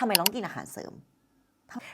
ทำไมต้องกินอาหารเสริม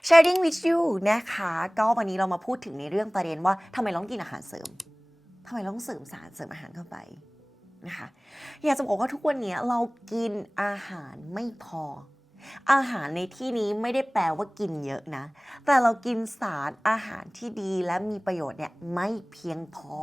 sharing with you นะคะ ก็วันนี้เรามาพูดถึงในเรื่องประเด็นว่าทำไมต้องกินอาหารเสริมทำไมต้องเสริมสารเสริมอาหารเข้าไปนะคะอยากจะบอกว่าทุกวันนี้เรากินอาหารไม่พอ อาหารในที่นี้ไม่ได้แปลว่ากินเยอะนะ แต่เรากินสารอาหารที่ดีและมีประโยชน์เนี่ยไม่เพียงพอ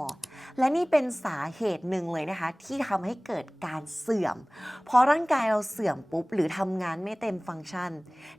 และนี่เป็นสาเหตุหนึ่งเลยนะคะ ที่ทำให้เกิดการเสื่อม เพอร่างกายเราเสื่อมปุ๊บ หรือทำงานไม่เต็มฟังก์ชัน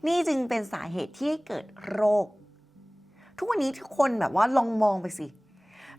นี่จึงเป็นสาเหตุที่ให้เกิดโรค ทุกวันนี้ทุกคนแบบว่าลองมองไปสิ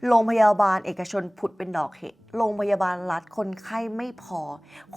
โรงพยาบาลเอกชนผุดเป็นดอกเห็ด โรงพยาบาลรัฐคนไข้ไม่พอ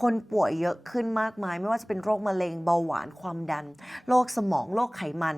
คนป่วยเยอะขึ้นมากมาย ไม่ว่าจะเป็นโรคมะเร็งเบาหวานความดัน โรคสมอง โรคไขมัน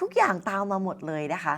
ทุกอย่างตามมาหมดเลยนะคะ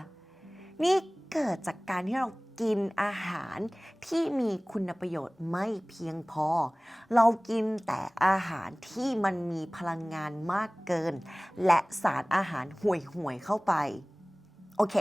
นี่เกิดจากการที่เรากินอาหารที่มีคุณประโยชน์ไม่เพียงพอ เรากินแต่อาหารที่มันมีพลังงานมากเกิน และสารอาหารห่วยๆเข้าไป โอเค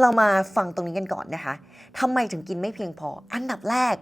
เรามาฟังตรงนี้กันก่อนนะคะทำไมถึงกินไม่เพียงพอ อันดับแรก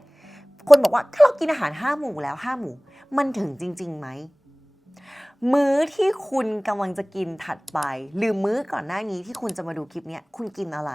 คนบอกว่าถ้าเรากินอาหาร5หมู่แล้ว5หมู่ มันถึงจริงๆไหม มื้อที่คุณกำลังจะกินถัดไป หรือมื้อก่อนหน้านี้ที่คุณจะมาดูคลิปนี้คุณกินอะไร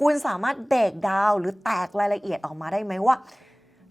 คุณสามารถเบรกดาวหรือแตกรายละเอียดออกมาได้ไหมว่า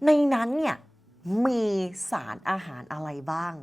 ในนั้นเนี่ยมีสารอาหารอะไรบ้าง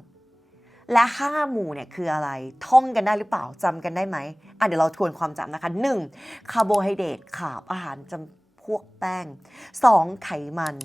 และห้าหมู่เนี่ยคืออะไร ท่องกันได้หรือเปล่าจำกันได้ไหมอะเดี๋ยวเราทวนความจำนะคะ 1. คาร์โบไฮเดรตขาบอาหารจำพวกแป้ง 2. ไขมัน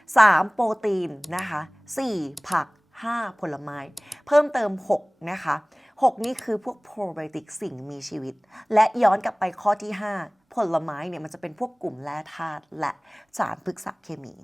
3. โปรตีนนะคะ 4. ผัก 5. ผลไม้ เพิ่มเติม 6 นะคะ 6 นี่คือพวกโปรไบโอติกสิ่งมีชีวิต และย้อนกลับไปข้อที่ 5 ผลไม้เนี่ยมันจะเป็นพวกกลุ่มแร่ธาตุและสารพฤกษเคมี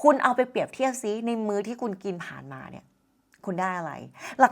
คุณเอาไปเปรียบเทียบซิในมื้อที่คุณกินผ่านมาเนี่ย คุณได้อะไร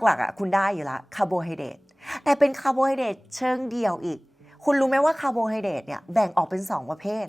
หลักๆอะคุณได้อยู่ละคาร์โบไฮเดรตแต่เป็นคาร์โบไฮเดรตเชิงเดี่ยวอีก คุณรู้ไหมว่าคาร์โบไฮเดรตเนี่ยแบ่งออกเป็น 2 ประเภท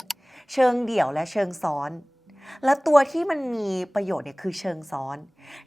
เชิงเดี่ยวและเชิงซ้อน และตัวที่มันมีประโยชน์เนี่ยคือเชิงซ้อน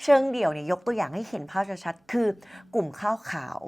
เชิงเดี่ยวเนี่ยยกตัวอย่างให้เห็นภาพชัดๆคือกลุ่มข้าวขาว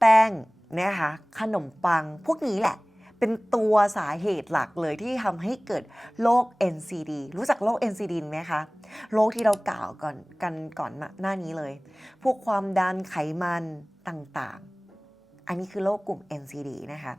แป้งนะคะขนมปังพวกนี้แหละ เป็นตัวสาเหตุหลักเลยที่ทำให้เกิดโรค NCD รู้จักโรค NCD ไหมคะ โรคที่เรากล่าวก่อนกันก่อนหน้านี้เลย พวกความดันไขมันต่างๆ อันนี้คือโรคกลุ่ม NCD นะคะ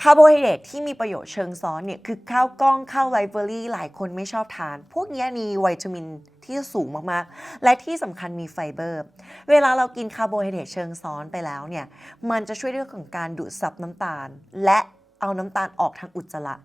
คาร์โบไฮเดรตที่มีประโยชน์เชิงซ้อนเนี่ยคือข้าวกล้องข้าวไรเบอรี่หลายคนไม่ชอบทาน พวกนี้มีวิตามินที่สูงมากๆ และที่สำคัญมีไฟเบอร์ เวลาเรากินคาร์โบไฮเดรตเชิงซ้อนไปแล้วเนี่ย มันจะช่วยเรื่องของการดูดซับน้ำตาล และเอาน้ำตาลออกทางอุจจาระ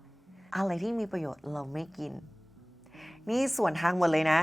อะไรที่มีประโยชน์เราไม่กิน นี่ส่วนทางหมดเลยนะ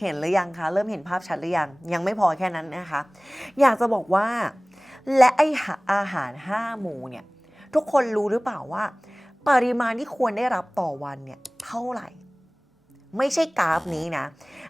เห็นหรือยังคะ เริ่มเห็นภาพชัดหรือยัง ยังไม่พอแค่นั้นนะคะ อยากจะบอกว่า และไออาหาร5หมู่เนี่ย ทุกคนรู้หรือเปล่าว่า ปริมาณที่ควรได้รับต่อวันเนี่ยเท่าไหร่ ไม่ใช่กราฟนี้นะ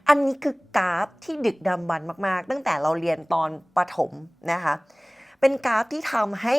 อันนี้คือกราฟที่ดึกดำบรรพ์มาก ๆ ตั้งแต่เราเรียนตอนประถมนะคะ เป็นกราฟที่ทำให้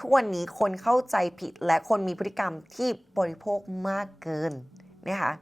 ทุกวันนี้คนเข้าใจผิดและคนมีพฤติกรรมที่บริโภคมากเกินนะคะ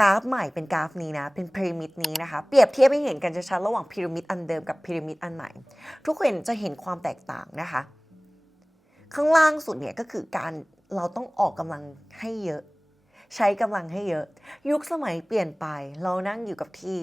กราฟใหม่เป็นกราฟนี้นะ เป็นพีระมิดนี้นะคะ เปรียบเทียบให้เห็นกันชัดๆระหว่างพีระมิดอันเดิมกับพีระมิดอันใหม่ ทุกคนจะเห็นความแตกต่างนะคะ ข้างล่างสุดเนี่ยก็คือการเราต้องออกกำลังให้เยอะ ใช้กำลังให้เยอะ ยุคสมัยเปลี่ยนไปเรานั่งอยู่กับที่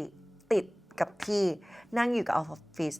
ติดกับที่นั่งอยู่กับออฟฟิศ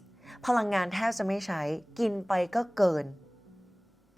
พลังงานแทบจะไม่ใช้กินไปก็เกิน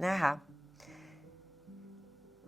นะคะ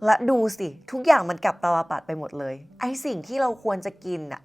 และดูสิ ทุกอย่างมันกลับตาลปัดไปหมดเลย ไอสิ่งที่เราควรจะกินน่ะ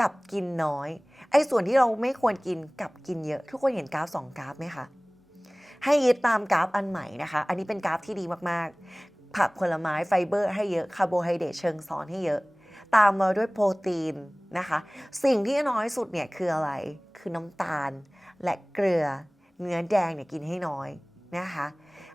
กลับกินน้อย ไอส่วนที่เราไม่ควรกินกลับกินเยอะ ทุกคนเห็นกราฟสองกราฟไหมคะให้ยึดตามกราฟอันใหม่นะคะ อันนี้เป็นกราฟที่ดีมาก ๆ ผักผลไม้ไฟเบอร์ให้เยอะคาร์โบไฮเดรตเชิงซ้อนให้เยอะ ตามมาด้วยโปรตีนนะคะ สิ่งที่น้อยสุดเนี่ยคืออะไร คือน้ำตาลและเกลือ เนื้อแดงเนี่ยกินให้น้อยนะคะ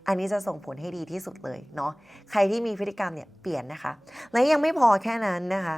อันนี้จะส่งผลให้ดีที่สุดเลยเนาะ ใครที่มีพฤติกรรมเนี่ยเปลี่ยนนะคะ และยังไม่พอแค่นั้นนะคะ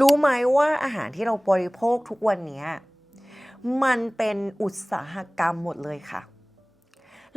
รู้ไหมว่าอาหารที่เราบริโภคทุกวันเนี้ยมันเป็นอุตสาหกรรมหมดเลยค่ะ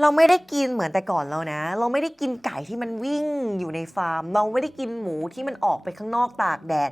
เราไม่ได้กินเหมือนแต่ก่อนแล้วนะ เราไม่ได้กินไก่ที่มันวิ่งอยู่ในฟาร์ม เราไม่ได้กินหมูที่มันออกไปข้างนอกตากแดด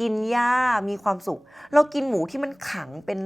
กินหญ้ามีความสุข เรากินหมูที่มันขังเป็น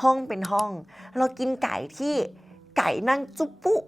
ห้องเป็นห้อง เรากินไก่ที่ไก่นั่งจุ๊บปุ๊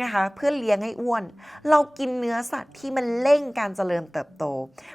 นะคะเพื่อเลี้ยงให้อ้วน เรากินเนื้อสัตว์ที่มันเร่งการเจริญเติบโต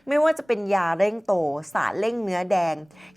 ไม่ว่าจะเป็นยาเร่งโต สารเร่งเนื้อแดง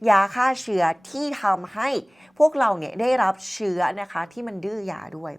ยาฆ่าเชื้อที่ทำให้พวกเราเนี่ยได้รับเชื้อนะคะที่มันดื้อยาด้วย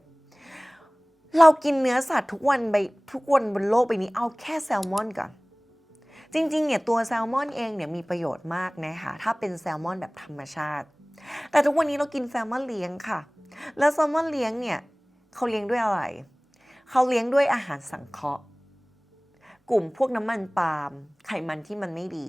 เรากินเนื้อสัตว์ทุกวันไปทุกวันบนโลกใบนี้เอาแค่แซลมอนก่อน จริงๆเนี่ยตัวแซลมอนเองเนี่ยมีประโยชน์มากนะคะถ้าเป็นแซลมอนแบบธรรมชาติ แต่ทุกวันนี้เรากินแซลมอนเลี้ยงค่ะ แล้วแซลมอนเลี้ยงเนี่ยเขาเลี้ยงด้วยอะไรเขาเลี้ยงด้วยอาหารสังเคราะห์ กลุ่มพวกน้ำมันปาล์มไขมันที่มันไม่ดี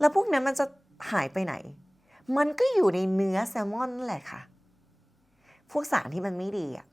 แล้วพวกนั้นมันจะหายไปไหน มันก็อยู่ในเนื้อแซลมอนนั่นแหละค่ะ พวกสารที่มันไม่ดีอะ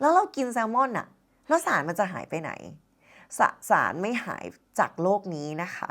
แล้วเรากินแซลมอนอะแล้วสารมันจะหายไปไหนสสารไม่หายจากโลกนี้นะคะ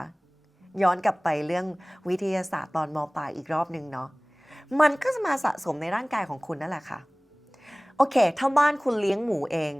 ย้อนกลับไปเรื่องวิทยาศาสตร์ตอนมปลายอีกรอบนึงเนาะมันก็จะมาสะสมในร่างกายของคุณนั่นแหละค่ะ โอเค ถ้าบ้านคุณเลี้ยงหมูเอง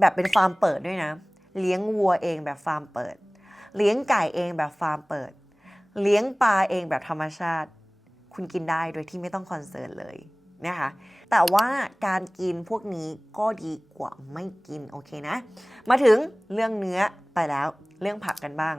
แบบเป็นฟาร์มเปิดด้วยนะ เลี้ยงวัวเองแบบฟาร์มเปิด เลี้ยงไก่เองแบบฟาร์มเปิด เลี้ยงปลาเองแบบธรรมชาติ คุณกินได้โดยที่ไม่ต้องคอนเซิร์นเลย นะคะแต่ว่าการกินพวกนี้ก็ดีกว่าไม่กินโอเคนะ มาถึงเรื่องเนื้อไปแล้วเรื่องผักกันบ้าง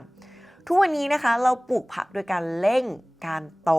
ทุกวันนี้นะคะเราปลูกผักโดยการเร่งการโต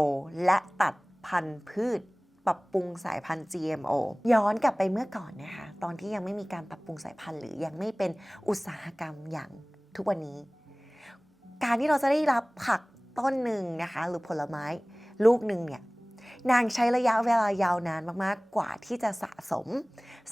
และตัดพันธุ์พืช ปรับปรุงสายพันธุ์ GMO ย้อนกลับไปเมื่อก่อนนะคะ ตอนที่ยังไม่มีการปรับปรุงสายพันธุ์หรือยังไม่เป็นอุตสาหกรรมอย่างทุกวันนี้ การที่เราจะได้รับผักต้นหนึ่งนะคะ หรือผลไม้ลูกหนึ่งเนี่ย นางใช้ระยะเวลายาวนานมากๆ กว่าที่จะสะสม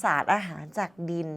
สารอาหารจากดิน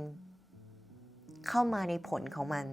เข้ามาในผลของมัน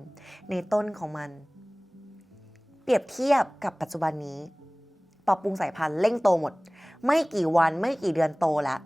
ในต้นของมัน เปรียบเทียบกับปัจจุบันนี้ปรับปรุงสายพันธุ์เร่งโตหมด ไม่กี่วันไม่กี่เดือนโตแล้ว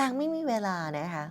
นางไม่มีเวลานะคะ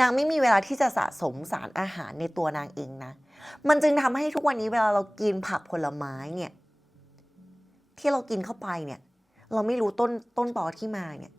นางไม่มีเวลาที่จะสะสมสารอาหารในตัวนางเองนะ มันจึงทำให้ทุกวันนี้เวลาเรากินผักผลไม้เนี่ย ที่เรากินเข้าไปเนี่ย เราไม่รู้ต้นต้นตอที่มาเนี่ย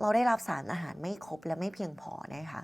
เราได้รับสารอาหารไม่ครบและไม่เพียงพอนะคะ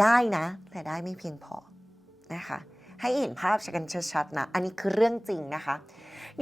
ได้นะแต่ได้ไม่เพียงพอนะคะ ให้เห็นภาพกันชัดๆนะ อันนี้คือเรื่องจริงนะคะ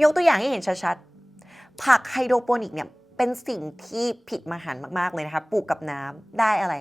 ยกตัวอย่างให้เห็นชัดๆ ผักไฮโดรโปนิกเนี่ยเป็นสิ่งที่ผิดมหันต์มากๆเลยนะคะ ปลูกกับน้ำได้อะไร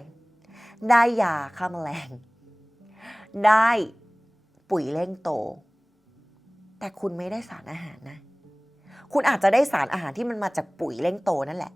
ได้ยาฆ่าแมลง ได้ปุ๋ยเร่งโต แต่คุณไม่ได้สารอาหารนะ คุณอาจจะได้สารอาหารที่มันมาจากปุ๋ยเร่งโตนั่นแหละ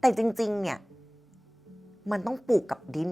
แต่จริงๆ เนี่ย มันต้องปลูกกับดิน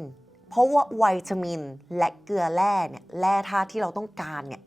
เพราะว่าวิตามินและเกลือแร่เนี่ยแร่ธาตุที่เราต้องการเนี่ย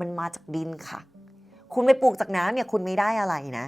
มันมาจากดินค่ะ คุณไปปลูกจากน้ำเนี่ยคุณไม่ได้อะไรนะ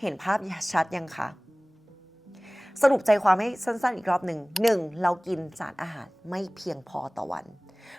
เห็นภาพชัดยังคะสรุปใจความให้สั้นๆอีกรอบหนึ่งหนึ่งเรากินสารอาหารไม่เพียงพอต่อวัน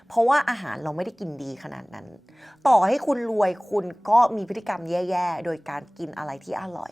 เพราะว่าอาหารเราไม่ได้กินดีขนาดนั้น ต่อให้คุณรวยคุณก็มีพฤติกรรมแย่ๆ โดยการกินอะไรที่อร่อย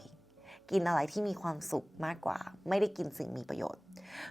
กินอะไรที่มีความสุขมากกว่า ไม่ได้กินสิ่งมีประโยชน์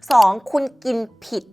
2. คุณกินผิด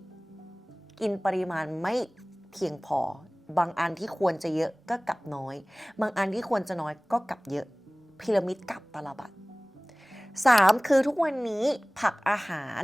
กินปริมาณไม่เพียงพอ บางอันที่ควรจะเยอะก็กลับน้อย บางอันที่ควรจะน้อยก็กลับเยอะพีระมิดกลับตลบัด 3. คือทุกวันนี้ผักอาหาร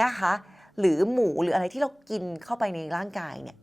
นะคะหรือหมูหรืออะไรที่เรากินเข้าไปในร่างกายเนี่ย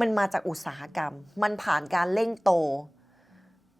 มันมาจากอุตสาหกรรม มันผ่านการเร่งโต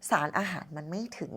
สารอาหารมันไม่ถึง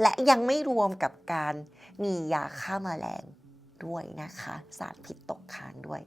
และยังไม่รวมกับการมียาฆ่าแมลงด้วยนะคะ สารพิษตกค้างด้วย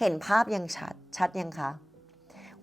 เห็นภาพยังชัดชัดยังคะ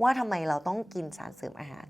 ว่าทำไมเราต้องกินสารเสริมอาหาร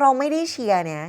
เราไม่ได้เชียร์นะ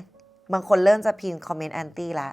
บางคนเริ่มจะพิมพ์คอมเมนต์แอนตี้ละ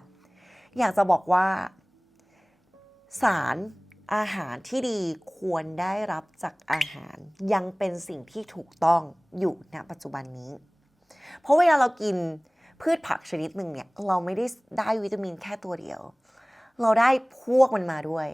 อยากจะบอกว่า สาร อาหารที่ดีควรได้รับจากอาหาร ยังเป็นสิ่งที่ถูกต้องอยู่ณปัจจุบันนี้ เพราะเวลาเรากินพืชผักชนิดหนึ่งเนี่ยเราไม่ได้ได้วิตามินแค่ตัวเดียว เราได้พวกมันมาด้วย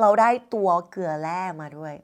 เราได้ตัวเกลือแร่มาด้วย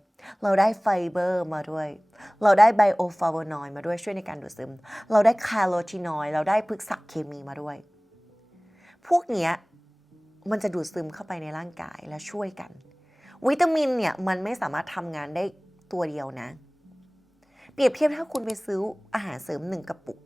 เราได้ไฟเบอร์มาด้วย เราได้ไบโอฟลาวนอยด์มาด้วยช่วยในการดูดซึม เราได้คาร์โรทีนอยด์เราได้พฤกษเคมีมาด้วย พวกเนี้ยมันจะดูดซึมเข้าไปในร่างกายและช่วยกัน วิตามินเนี่ยมันไม่สามารถทำงานได้ตัวเดียวนะ เปรียบเทียบถ้าคุณไปซื้ออาหารเสริมหนึ่งกระปุก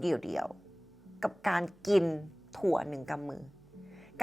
เดียวๆ กับการกินถั่วหนึ่งกำมือ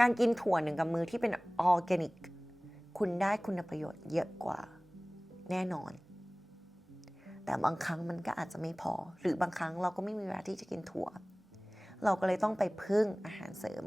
การกินถั่วหนึ่งกำมือที่เป็นออร์แกนิก คุณได้คุณประโยชน์เยอะกว่าแน่นอน แต่บางครั้งมันก็อาจจะไม่พอ หรือบางครั้งเราก็ไม่มีเวลาที่จะกินถั่ว เราก็เลยต้องไปพึ่งอาหารเสริม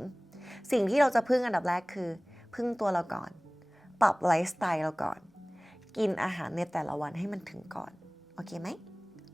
สิ่งที่เราจะพึ่งอันดับแรกคือ พึ่งตัวเราก่อน ปรับไลฟ์สไตล์เราก่อน กินอาหารในแต่ละวันให้มันถึงก่อน โอเคไหม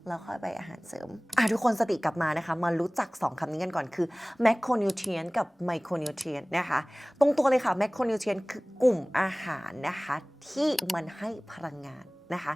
แล้วค่อยไปอาหารเสริม อะทุกคนสติกลับมานะคะ มารู้จัก 2คำนี้กันก่อนคือ macronutrient กับ micronutrient นะคะ ตรงตัวเลยค่ะ macronutrient คือกลุ่มอาหารนะคะ ที่มันให้พลังงานนะคะ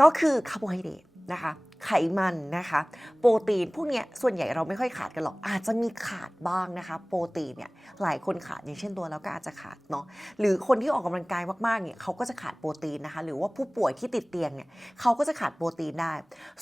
ก็คือคาร์โบไฮเดรตนะคะ ไขมันนะคะ โปรตีนพวกเนี้ยส่วนใหญ่เราไม่ค่อยขาดกันหรอก อาจจะมีขาดบ้างนะคะ โปรตีนเนี่ยหลายคนขาดอย่างเช่นตัวเราก็อาจจะขาดเนาะหรือคนที่ออกกำลังกายมากๆเนี่ยเขาก็จะขาดโปรตีนนะคะ หรือว่าผู้ป่วยที่ติดเตียงเนี่ยเขาก็จะขาดโปรตีนได้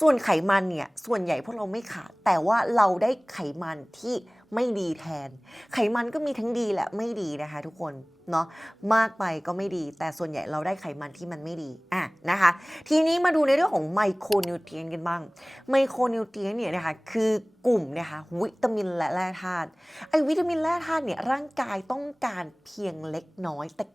ส่วนไขมันเนี่ยส่วนใหญ่พวกเราไม่ขาด แต่ว่าเราได้ไขมันที่ไม่ดีแทน ไขมันก็มีทั้งดีและไม่ดีนะคะ ทุกคน เนาะมากไปก็ไม่ดี แต่ส่วนใหญ่เราได้ไขมันที่มันไม่ดีอะนะคะ ทีนี้มาดูในเรื่องของไมโครนิวเทรียนกันบ้างไมโครนิวเทรียนเนี่ยนะคะคือกลุ่มนะคะวิตามินและแร่ธาตุไอวิตามินแร่ธาตุเนี่ยร่างกายต้องการเพียงเล็กน้อยแต่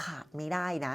ขาดไม่ได้นะ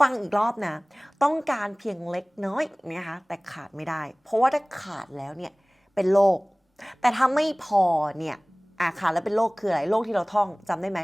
ฟังอีกรอบนะ ต้องการเพียงเล็กน้อยนะคะแต่ขาดไม่ได้ เพราะว่าถ้าขาดแล้วเนี่ยเป็นโรคแต่ถ้าไม่พอเนี่ย อาขาดแล้วเป็นโรคคืออะไรโรคที่เราท่องจำได้ไหม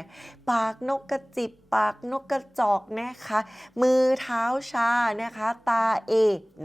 ปากนกกระจิบ ปากนกกระจอกนะคะ มือเท้าชานะคะ ตาเอ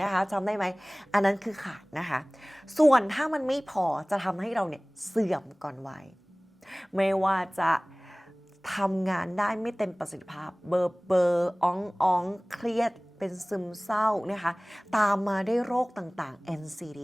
นะคะจำได้ไหม อันนั้นคือขาดนะคะ ส่วนถ้ามันไม่พอจะทำให้เราเนี่ยเสื่อมก่อนวัยไม่ว่าจะทำงานได้ไม่เต็มประสิทธิภาพ เบอร์เบอร์อ้องอ้องเครียด เป็นซึมเศร้านะคะ ตามมาด้วยโรคต่างๆ NCD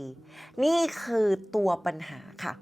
นี่คือตัวปัญหาค่ะ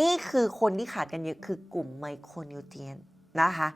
นี่คือคนที่ขาดกันเยอะคือกลุ่มไมโครนิวเทรียนนะคะ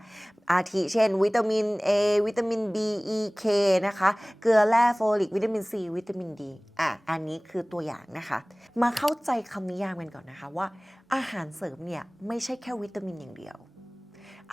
อาทิเช่น วิตามิน A วิตามิน B E K นะคะ เกลือแร่โฟลิก วิตามิน C วิตามิน D อะ อันนี้คือตัวอย่างนะคะ มาเข้าใจคำนิยามกันก่อนนะคะว่า อาหารเสริมเนี่ย ไม่ใช่แค่วิตามินอย่างเดียว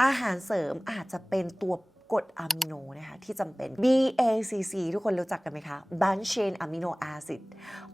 อาหารเสริมอาจจะเป็นตัว กรดอะมิโนนะคะที่จำเป็น BACC ทุกคนรู้จักกันไหมคะ Bunch Chain Amino Acid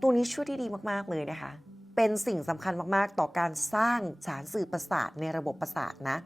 ตัวนี้ช่วยที่ดีมาก ๆ เลยนะคะเป็นสิ่งสำคัญมากๆ ต่อการสร้างสารสื่อประสาทในระบบประสาทนะ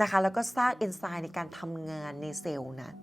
นะคะแล้วก็สร้างเอนไซม์ในการทำงานในเซลล์นะ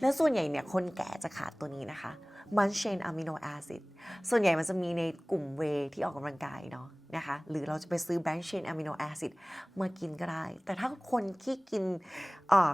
และส่วนใหญ่เนี่ยคนแก่จะขาดตัวนี้นะคะ มันเชนอะมิโนแอซิดส่วนใหญ่มันจะมีในกลุ่มเวที่ออกกำลังกายเนาะนะคะหรือเราจะไปซื้อแบงค์เชนอะมิโนแอซิดมากินก็ได้ แต่ถ้าคนที่กิน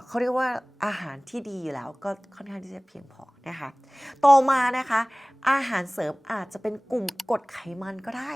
เขาเรียกว่าอาหารที่ดีอยู่แล้วก็ค่อนข้างที่จะเพียงพอนะคะต่อมานะคะอาหารเสริมอาจจะเป็นกลุ่มกรดไขมันก็ได้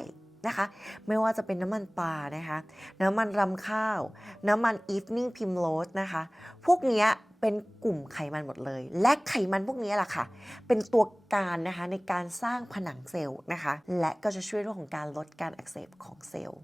นะคะไม่ว่าจะเป็นน้ำมันปลานะคะน้ำมันรำข้าว น้ำมัน evening primrose นะคะ พวกเนี้ย เป็นกลุ่มไขมันหมดเลย และไขมันพวกนี้แหละค่ะ เป็นตัวการนะคะในการสร้างผนังเซลล์นะคะ และก็จะช่วยเรื่องของการลดการอักเสบของเซลล์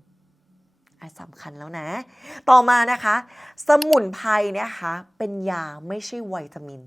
อันสำคัญแล้วนะ ต่อมานะคะ สมุนไพรนะคะ เป็นยาไม่ใช่วิตามิน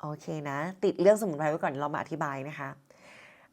โอเคนะ ติดเรื่องสมุนไพรไว้ก่อนเรามาอธิบายนะคะ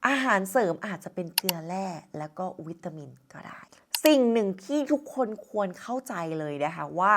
อาหารเสริมอาจจะเป็นเกลือแร่แล้วก็วิตามินก็ได้ สิ่งหนึ่งที่ทุกคนควรเข้าใจเลยนะคะว่า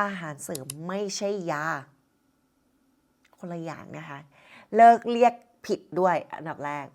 อาหารเสริมไม่ใช่ยา คนละอย่างนะคะ เลิกเรียกผิดด้วยอันดับแรก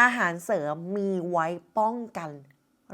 อาหารเสริมมีไว้ป้องกัน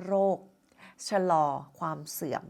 โรค ชะลอความเสื่อม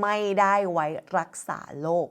ไม่ได้ไว้รักษาโรค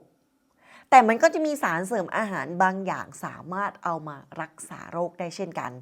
แต่มันก็จะมีสารเสริมอาหารบางอย่างสามารถเอามารักษาโรคได้เช่นกัน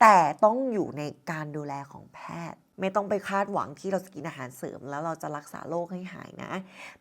แต่ต้องอยู่ในการดูแลของแพทย์ ไม่ต้องไปคาดหวังที่เราจะกินอาหารเสริม แล้วเราจะรักษาโรคให้หายนะ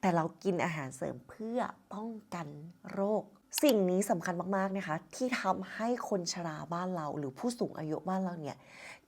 แต่เรากินอาหารเสริมเพื่อป้องกันโรคสิ่งนี้สำคัญมาก ๆ นะคะ ที่ทำให้คนชราบ้านเราหรือผู้สูงอายุบ้านเราเนี่ย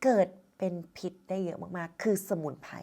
เกิดเป็นพิษได้เยอะมาก ๆ คือสมุนไพร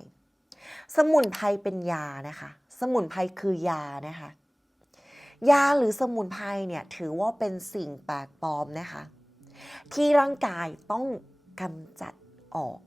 สมุนไพรเป็นยานะคะ สมุนไพรคือยานะคะ ยาหรือสมุนไพรเนี่ยถือว่าเป็นสิ่งแปลกปลอมนะคะ ที่ร่างกายต้องกำจัดออก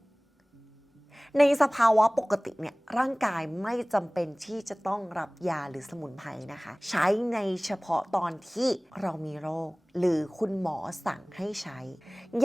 ในสภาวะปกติเนี่ยร่างกายไม่จำเป็นที่จะต้องรับยาหรือสมุนไพรนะคะ ใช้ในเฉพาะตอนที่เรามีโรค หรือคุณหมอสั่งให้ใช้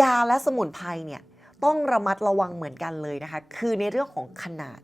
ยาและสมุนไพรเนี่ยต้องระมัดระวังเหมือนกันเลยนะคะ คือในเรื่องของขนาด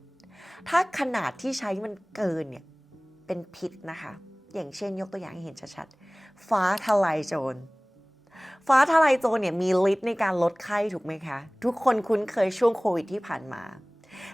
ถ้าขนาดที่ใช้มันเกินเนี่ยเป็นพิษนะคะ อย่างเช่นยกตัวอย่างให้เห็นชัดๆ ฟ้าทลายโจร ฟ้าทลายโจรเนี่ยมีฤทธิ์ในการลดไข้ถูกไหมคะ ทุกคนคุ้นเคยช่วงโควิดที่ผ่านมา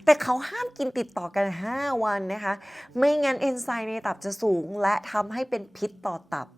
แต่เขาห้ามกินติดต่อกัน 5 วันนะคะ ไม่งั้นเอนไซม์ในตับจะสูง และทำให้เป็นพิษต่อตับ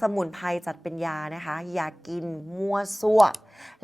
สมุนไพรจัดเป็นยานะคะ อย่ากินมั่วซั่ว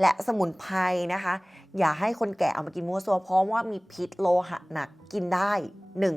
และสมุนไพรนะคะ อย่าให้คนแก่เอามากินมั่วซั่วเพราะว่ามีพิษโลหะหนักกินได้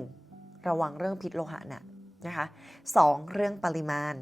1. ระวังเรื่องพิษโลหะหนัก นะคะ 2. เรื่องปริมาณ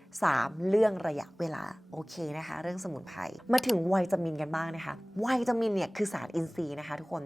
3 เรื่องระยะเวลาโอเคนะคะ เรื่องสมุนไพรมาถึงวิตามินกันบ้างนะคะวิตามินเนี่ยคือสารอินทรีย์นะคะทุกคน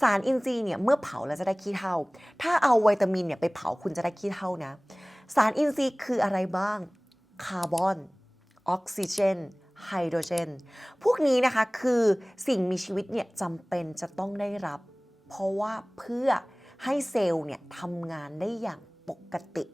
สารอินทรีย์เนี่ยเมื่อเผาแล้วจะได้ขี้เถ้าถ้าเอาวิตามินเนี่ยไปเผาคุณจะได้ขี้เถ้านะ สารอินทรีย์คืออะไรบ้างคาร์บอนออกซิเจนไฮโดรเจน พวกนี้นะคะคือสิ่งมีชีวิตเนี่ยจำเป็นจะต้องได้รับ เพราะว่าเพื่อให้เซลล์เนี่ยทำงานได้อย่าง ปกติ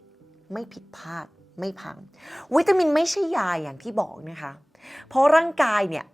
ไม่ผิดพลาดไม่พัง วิตามินไม่ใช่ยาอย่างที่บอกนะคะ เพราะร่างกายเนี่ย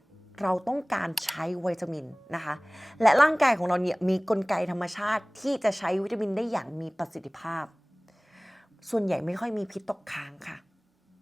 เราต้องการใช้วิตามินนะคะ และร่างกายของเราเนี่ยมีกลไกธรรมชาติที่จะใช้วิตามินได้อย่างมีประสิทธิภาพ ส่วนใหญ่ไม่ค่อยมีพิษตกค้างค่ะ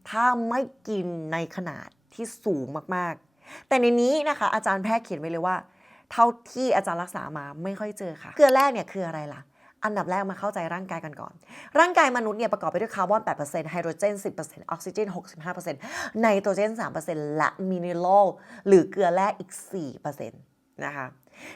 ถ้าไม่กินในขนาดที่สูงมากๆ แต่ในนี้นะคะอาจารย์แพทย์เขียนไว้เลยว่า เท่าที่อาจารย์รักษามาไม่ค่อยเจอค่ะ เกลือแร่เนี่ยคืออะไรล่ะ อันดับแรกมาเข้าใจร่างกายกันก่อน ร่างกายมนุษย์เนี่ยประกอบไปด้วยคาร์บอน 8%ไฮโดรเจน 10%ออกซิเจน 65%ไนโตรเจน 3%และมิเนอรัลหรือเกลือแร่อีก 4%นะคะ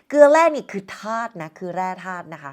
เกลือแร่นี่คือธาตุนะ คือแร่ธาตุนะคะ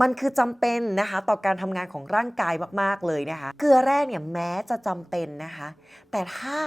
มันคือจำเป็นนะคะ ต่อการทำงานของร่างกายมากๆเลยนะคะ เกลือแร่เนี่ยแม้จะจำเป็นนะคะ แต่ถ้า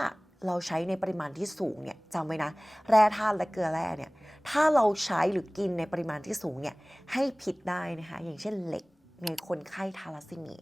เราใช้ในปริมาณที่สูงเนี่ยจำไว้นะ แร่ธาตุและเกลือแร่เนี่ย ถ้าเราใช้หรือกินในปริมาณที่สูงเนี่ยให้ผิดได้นะคะ อย่างเช่นเหล็กในคนไข้ทาลัสซีเมีย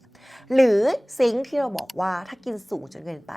หรือซิงค์ที่เราบอกว่าถ้ากินสูงจนเกินไป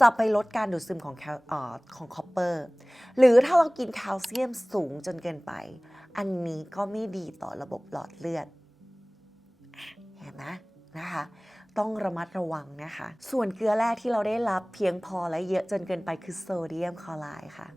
จะไปลดการดูดซึมของอของคอปเปอร์ หรือถ้าเรากินแคลเซียมสูงจนเกินไป อันนี้ก็ไม่ดีต่อระบบหลอดเลือด เห็นไหมนะคะ ต้องระมัดระวังนะคะ ส่วนเกลือแร่ที่เราได้รับเพียงพอและเยอะจนเกินไปคือโซเดียมคลอไรด์ค่ะ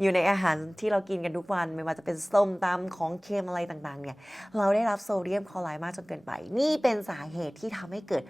อยู่ในอาหารที่เรากินกันทุกวัน ไม่ว่าจะเป็นส้มตำของเค็มอะไรต่างๆเนี่ยเราได้รับโซเดียมคลอไรด์มากจนเกินไป นี่เป็นสาเหตุที่ทำให้เกิด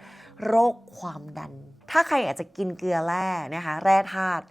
โรคความดัน ถ้าใครอยากจะกินเกลือแร่นะคะแร่ธาตุ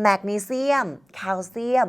แมกนีเซียมแคลเซียม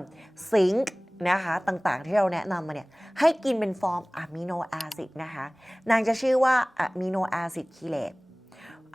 ซิงค์นะคะต่างๆที่เราแนะนำมาเนี่ยให้กินเป็นฟอร์มอะมิโนแอซิดนะคะนางจะชื่อว่าอะมิโนแอซิดคิเลต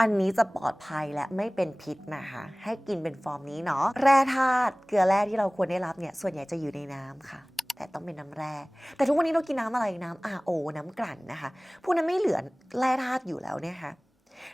อันนี้จะปลอดภัยและไม่เป็นพิษนะคะ ให้กินเป็นฟอร์มนี้เนาะแร่ธาตุเกลือแร่ที่เราควรได้รับเนี่ยส่วนใหญ่จะอยู่ในน้ำค่ะ แต่ต้องเป็นน้ำแร่ แต่ทุกวันนี้เรากินน้ำอะไรน้ำ RO น้ำกลั่นนะคะพวกนั้นไม่เหลือแร่ธาตุอยู่แล้วเนี่ยค่ะ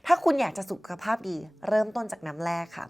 ถ้าคุณอยากจะสุขภาพดี เริ่มต้นจากน้ำแร่ค่ะ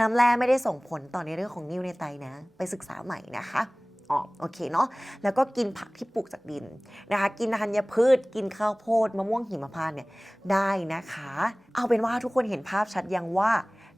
น้ำแร่ไม่ได้ส่งผลต่อในเรื่องของนิ่วในไตนะ ไปศึกษาใหม่นะคะ อ๋อโอเคเนาะแล้วก็กินผักที่ปลูกจากดินนะคะกินธัญพืช กินข้าวโพดมะม่วงหิมพานต์เนี่ยได้นะคะ เอาเป็นว่าทุกคนเห็นภาพชัดยังว่า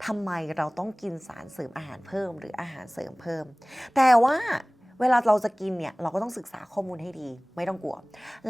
ทำไมเราต้องกินสารเสริมอาหารเพิ่มหรืออาหารเสริมเพิ่ม แต่ว่า เวลาเราจะกินเนี่ย เราก็ต้องศึกษาข้อมูลให้ดี ไม่ต้องกลัว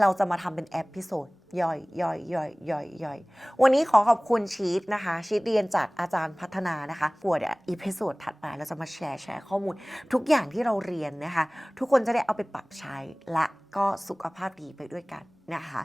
เราจะมาทำเป็นเอพิโซดย่อยย่อยย่อยย่อยย่อยวันนี้ขอขอบคุณชีตนะคะ ชีตเรียนจากอาจารย์พัฒนานะคะปวดอีพิโซดถัดไปเราจะมาแชร์แชร์ข้อมูล ทุกอย่างที่เราเรียนนะคะ ทุกคนจะได้เอาไปปรับใช้ และก็สุขภาพดีไปด้วยกันนะคะ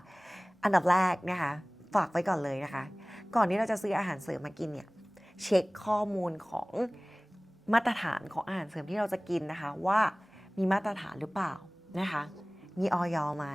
อันดับแรกนะคะ ฝากไว้ก่อนเลยนะคะ ก่อนที่เราจะซื้ออาหารเสริมมากินเนี่ยเช็คข้อมูลของมาตรฐานของอาหารเสริมที่เราจะกินนะคะว่า มีมาตรฐานหรือเปล่านะคะ มีออยไหม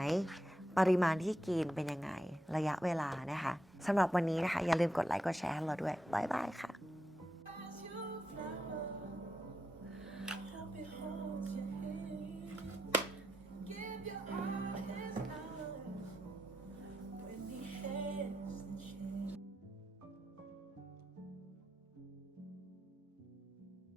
ปริมาณที่กินเป็นยังไง ระยะเวลานะคะสำหรับวันนี้นะคะ อย่าลืมกดไลค์กดแชร์ให้เราด้วย บ๊ายบายค่ะ